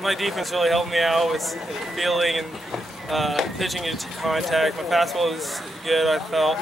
my defense really helped me out with fielding and uh, pitching into contact. My fastball was good, I felt,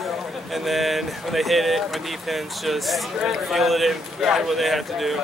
and then when they hit it, my defense just fielded it and did what they had to do.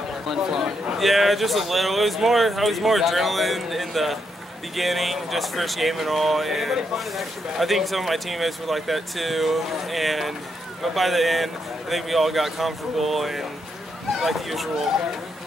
Yeah, just a little. It was more. I was more adrenaline in the beginning, just first game and all, and I think some of my teammates were like that too. And but by the end, I think we all got comfortable and like usual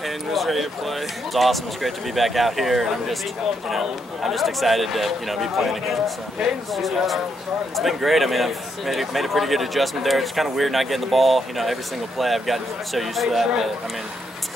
and was ready to play. It's awesome. It's great to be back out here, and I'm just, you know, I'm just excited to, you know, be playing again. So it's been great. I mean, I've made a, made a pretty good adjustment there. It's kind of weird not getting the ball, you know, every single play. I've gotten so used to that, but I mean,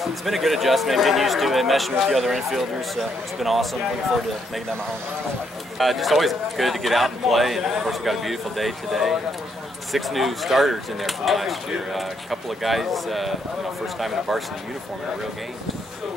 it's been a good adjustment, getting used to it, meshing with the other infielders. So it's been awesome. Looking forward to making that my home. Uh, just always good to get out and play, and of course we got a beautiful day today. Six new starters in there from last year. Uh, a couple of guys, uh, you know, first time in a varsity uniform in a real game.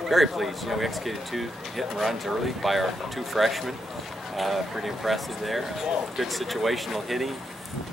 Very pleased. You know, we executed two hit and runs early by our two freshmen. Uh, pretty impressive there. Good situational hitting.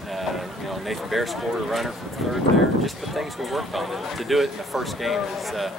Uh, you know, Nathan Baer scored a runner from third there. Just the things we worked on. And to do it in the first game is uh,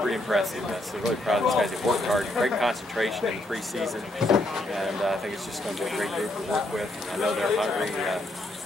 pretty impressive. So really proud of these guys. They worked hard, great concentration in the preseason, and uh, I think it's just going to be a great group to work with. I know they're hungry.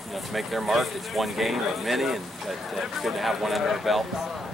You know, to make their mark. It's one game of many, and but, uh, it's good to have one under our belt.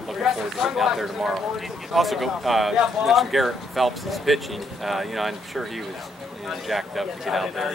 Looking forward to getting out there tomorrow. Also, go uh, mention Garrett Phelps' is pitching. Uh, you know, I'm sure he was you know, jacked up to get out there.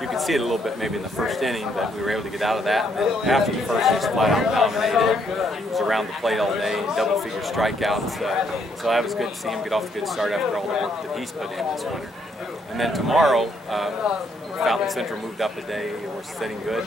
You could see it a little bit maybe in the first inning, but we were able to get out of that. And then after the first, he just flat out dominated. He was around the plate all day, double figure strikeouts. Uh, so that was good to see him get off a good start after all the work that he's put in this winter. And then tomorrow, uh, Fountain Central moved up a day. We're sitting good.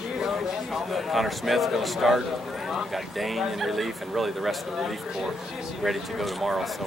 Connor Smith's going to start. We've got Dane in relief, and really the rest of the relief corps ready to go tomorrow. So,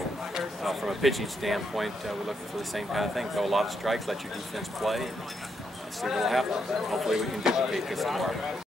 uh, from a pitching standpoint, uh, we're looking for the same kind of thing. Throw a lot of strikes, let your defense play, and see what will happen. Hopefully, we can duplicate this tomorrow.